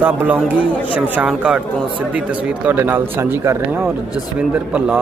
ਤਾਂ ਬਲੌਂਗੀ ਸ਼ਮਸ਼ਾਨ ਘਾਟ ਤੋਂ ਸਿੱਧੀ ਤਸਵੀਰ ਤੁਹਾਡੇ ਨਾਲ ਸਾਂਝੀ ਕਰ ਰਹੇ ਹਾਂ ਔਰ ਜਸਵਿੰਦਰ ਭੱਲਾ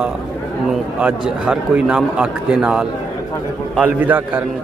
ਨੂੰ ਅੱਜ ਹਰ ਕੋਈ ਨਾਮ ਅੱਖ ਦੇ ਨਾਲ ਅਲਵਿਦਾ ਕਰਨ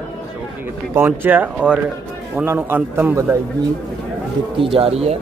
ਪਹੁੰਚਿਆ ਔਰ ਉਹਨਾਂ ਨੂੰ ਅੰਤਮ ਵਿਦਾਇਗੀ ਦਿੱਤੀ ਜਾ ਰਹੀ ਹੈ।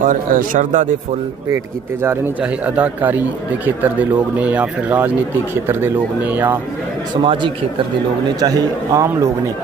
ਔਰ ਸ਼ਰਧਾ ਦੇ ਫੁੱਲ ਭੇਟ ਕੀਤੇ ਜਾ ਰਹੇ ਨੇ, ਚਾਹੇ ਅਦਾਕਾਰੀ ਦੇ ਖੇਤਰ ਦੇ ਲੋਕ ਨੇ ਜਾਂ ਫਿਰ ਰਾਜਨੀਤਿਕ ਖੇਤਰ ਦੇ ਲੋਕ ਨੇ ਜਾਂ ਸਮਾਜਿਕ ਖੇਤਰ ਦੇ ਲੋਕ ਨੇ, ਚਾਹੇ ਆਮ ਲੋਕ ਨੇ,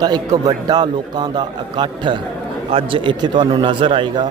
ਤਾਂ ਇੱਕ ਵੱਡਾ ਲੋਕਾਂ ਦਾ ਇਕੱਠ ਅੱਜ ਇੱਥੇ ਤੁਹਾਨੂੰ ਨਜ਼ਰ ਆਏਗਾ।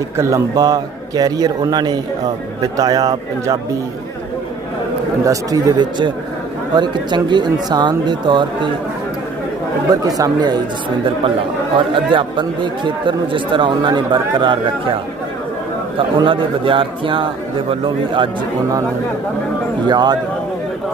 ਇੱਕ ਲੰਬਾ ਕੈਰੀਅਰ ਉਹਨਾਂ ਨੇ ਬਿਤਾਇਆ ਪੰਜਾਬੀ ਇੰਡਸਟਰੀ ਦੇ ਵਿੱਚ ਔਰ ਇੱਕ ਚੰਗੇ ਇਨਸਾਨ ਦੇ ਤੌਰ ਤੇ ਉੱਭਰ ਕੇ ਸਾਹਮਣੇ ਆਈ ਜਸਵਿੰਦਰ ਭੱਲਾ ਔਰ ਅਧਿਆਪਨ ਦੇ ਖੇਤਰ ਨੂੰ ਜਿਸ ਤਰ੍ਹਾਂ ਉਹਨਾਂ ਨੇ ਬਰਕਰਾਰ ਰੱਖਿਆ, ਤਾਂ ਉਹਨਾਂ ਦੇ ਵਿਦਿਆਰਥੀਆਂ ਦੇ ਵੱਲੋਂ ਵੀ ਅੱਜ ਉਹਨਾਂ ਨੂੰ ਯਾਦ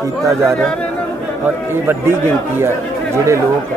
ਕੀਤਾ ਜਾ ਰਿਹਾ ਔਰ ਇਹ ਵੱਡੀ ਗਿਣਤੀ ਹੈ ਜਿਹੜੇ ਲੋਕ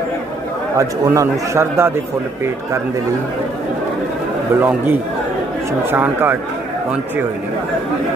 ਅੱਜ ਉਹਨਾਂ ਨੂੰ ਸ਼ਰਧਾ ਦੇ ਫੁੱਲ ਭੇਟ ਕਰਨ ਦੇ ਲਈ ਬਲੌਂਗੀ ਸ਼ਮਸ਼ਾਨ ਘਾਟ ਪਹੁੰਚੇ ਹੋਏ ਨੇ।